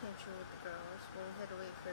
pantry with the girls. We had to wait for,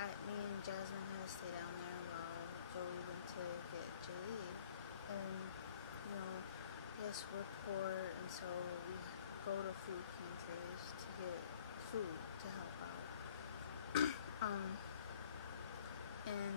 I, me and Jasmine had to stay down there while Joey went to get Julie. And, you know, yes, we're poor, and so we go to food pantries to get food to help out. um, and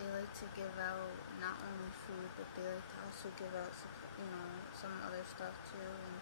they like to give out not only food, but they like to also give out, you know, some other stuff too. And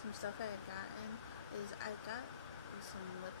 some stuff I had gotten is I got some lip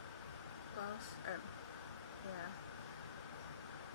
gloss, or yeah,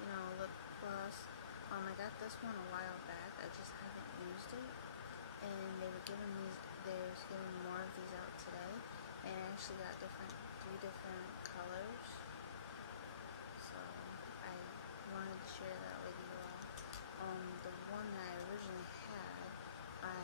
you know, lip gloss. Um, I got this one a while back. I just haven't used it, and they were giving these. They was giving more of these out today, and I actually got different, three different colors. So I wanted to share that with you all. Um, the one that I originally had, I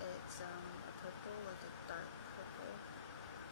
it's um a purple, like a dark purple.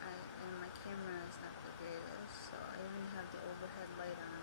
I, and my camera is not the greatest, so I even have the overhead light on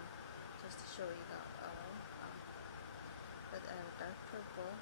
just to show you that all. Um, but I have a dark purple.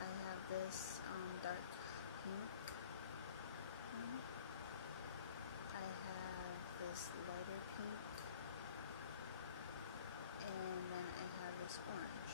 I have this um, dark pink. One. I have this lighter pink and then I have this orange.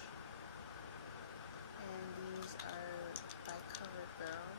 And these are by CoverGirl.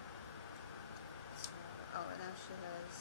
So, oh, and now she has,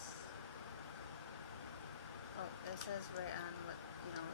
oh, it says right on what, you know,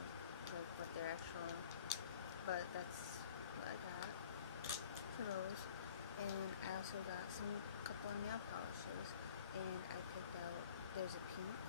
like what their actual, but that's what I got for those. And I also got some couple of nail polishes, and I picked out, there's a pink,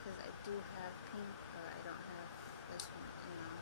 because I do have pink, but I don't have this one, you know.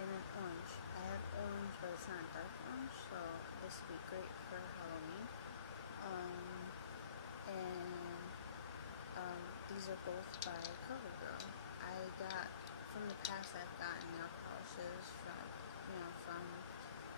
And then orange. I have orange, but it's not dark orange, so this would be great for Halloween. Um, and um, these are both by CoverGirl. I got from the past. I've gotten nail polishes from, you know, from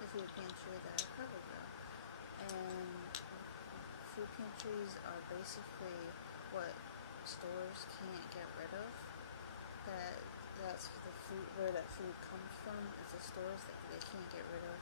the food pantry that are CoverGirl. And food pantries are basically what stores can't get rid of. That that's the food where that food comes from. It's the stores that they can't get rid of,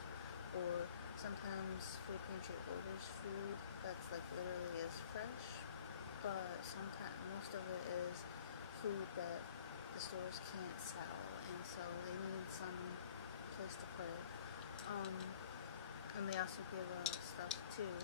or sometimes food pantry orders food that's like literally is fresh, but sometimes most of it is food that the stores can't sell, and so they need some place to put it. Um, and they also give out stuff too,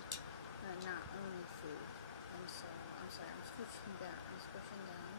uh, not only food. And so I'm sorry, I'm squishing down. I'm squishing down.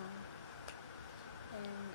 Um, and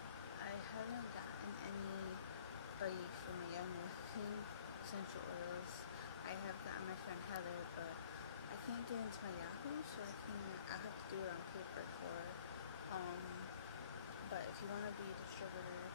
I haven't gotten anybody from a young living essential oils. I have gotten my friend Heather, but can't get into my Yahoo, so I can I have to do it on paper for. Um, but if you want to be a distributor,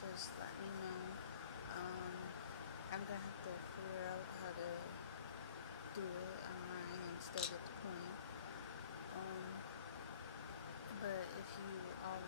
just let me know. Um, I'm gonna have to figure out how to do it online and still get the point. Um, but if you all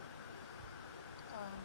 um,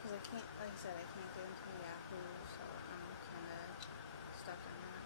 because I can't, like I said, I can't get into my Yahoo, so I'm kind of stuck on that.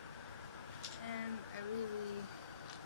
And I really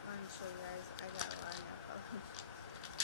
want to show you guys, I got a lot of nail polish.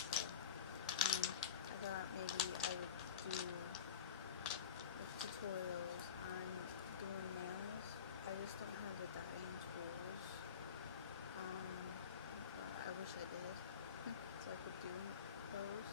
So, um, I thought maybe I would do the tutorials on doing nails. I just don't have the dyeing tools. Um, I wish I did, so I could do those.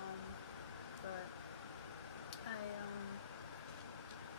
Um, but I um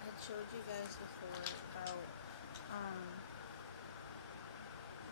had showed you guys before about um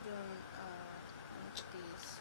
doing uh these.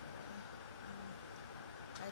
Um, I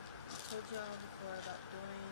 told y'all before about doing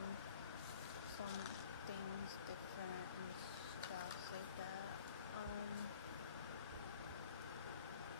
some things different and stuff like that. Um,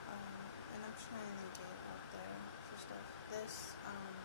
um, and I'm trying to get out there for stuff. This um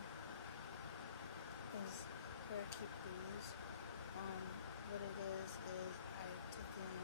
is where I keep these. Um, what it is is I took in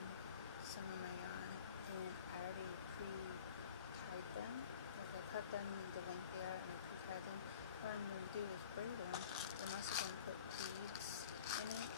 some of my yarn and I already pre-tied them. Like I cut them the length they are and I pre-tied them. What I'm going to do is braid them. I'm also going to put beads in it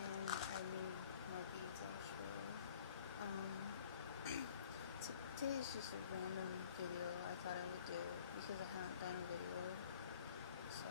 and I need more beads actually. Um, today is just a random video I thought I would do because I haven't done a video. So,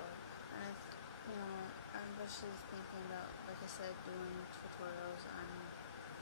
and I you know, I'm especially thinking about, like I said, doing tutorials on,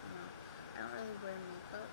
you know, I don't really wear makeup.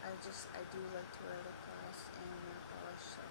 I just, I do like to wear lip gloss and nail polish, so.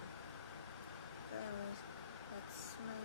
But anyways, that's my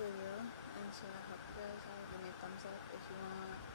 video, and so I hope you guys all give me a thumbs up if you want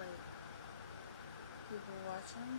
like people watching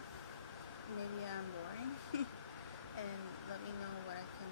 maybe I'm boring. And let me know what I can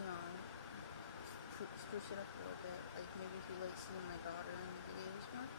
you know spruce it up a little bit. Like maybe if you like seeing my daughter in the videos more.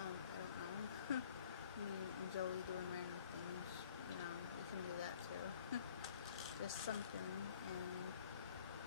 Um I don't know. Me and Joey doing random things you know you can do that too. Just something and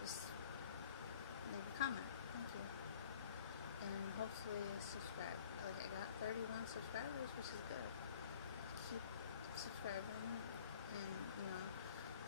just leave a comment hopefully subscribe. Like I got 31 subscribers which is good. Keep subscribing and you know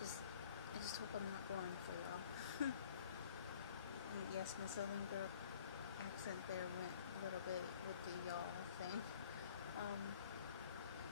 just I just hope I'm not boring for y'all. Yes my southern girl accent there went a little bit with the y'all thing. Um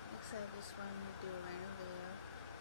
I I just wanted to do a random video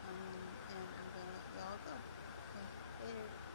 um and I'm gonna let y'all go. Okay later